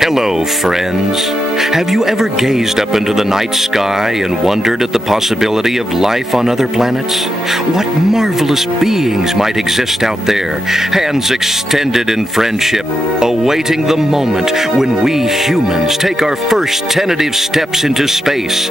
Hello, friends. Have you ever gazed up into the night sky and wondered at the possibility of life on other planets? What marvelous beings might exist out there, hands extended in friendship, awaiting the moment when we humans take our first tentative steps into space?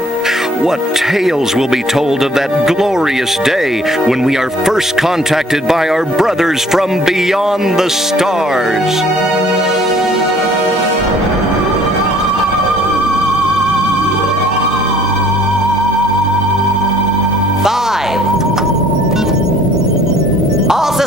What tales will be told of that glorious day when we are first contacted by our brothers from beyond the stars?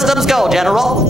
Systems go, General.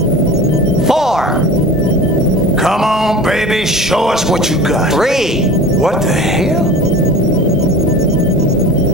Four. Come on, baby, show us what you got. Three. What the hell?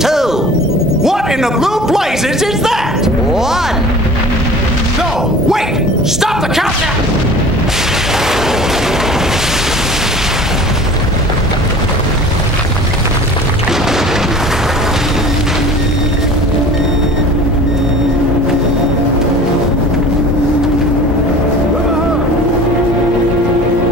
Two. What in the blue blazes is that? One. No, wait! Stop the countdown!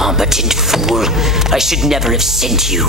Incompetent fool. I should never have sent you.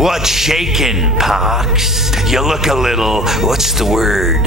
What's shaking, Pox? You look a little, what's the word?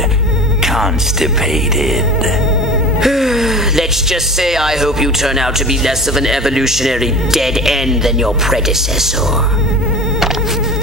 Constipated. Let's just say I hope you turn out to be less of an evolutionary dead end than your predecessor.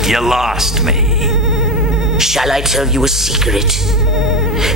You lost me. Shall I tell you a secret?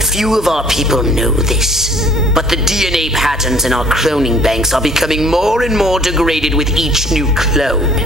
Few of our people know this, but the DNA patterns in our cloning banks are becoming more and more degraded with each new clone.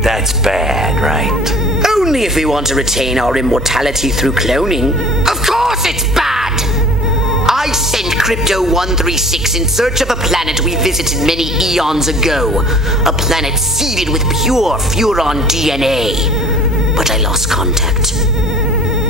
That's bad, right? Only if we want to retain our immortality through cloning. Of course it's bad! I sent Crypto 136 in search of a planet we visited many eons ago. A planet seeded with pure Furon DNA. But I lost contact.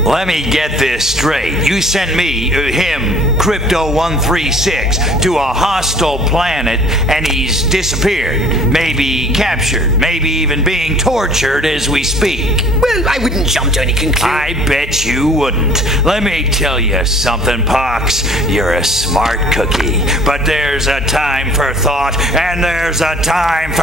Let me get this straight. You sent me, uh, him, Crypto 136, to a hostile planet and he's disappeared. Maybe captured. Maybe even being tortured as we speak. Well, I wouldn't jump to any conclusion. I bet you wouldn't. Let me tell you something, Pox. You're a smart cookie. But there's a time for thought and there's a time for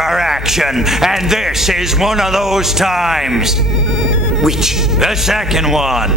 action. And this is one of those times. Which? The second one.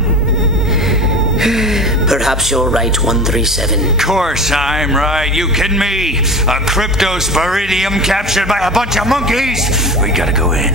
Perhaps you're right, 137. Course I'm right. You kidding me? A cryptosporidium captured by a bunch of monkeys? We gotta go in.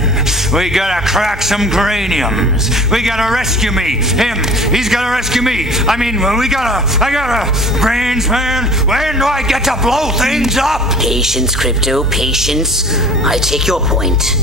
We gotta crack some craniums. We gotta rescue me. Him. He's gotta rescue me. I mean, we gotta. I gotta. Brains, man. When do I get to blow things up? Patience, Crypto, patience. I take your point.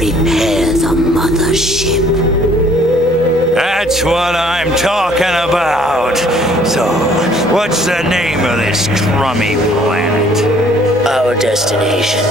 Prepare the mothership. That's what I'm talking about. So, what's the name of this crummy planet? Our destination.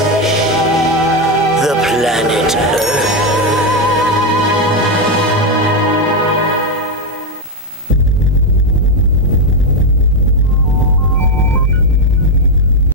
The planet Earth.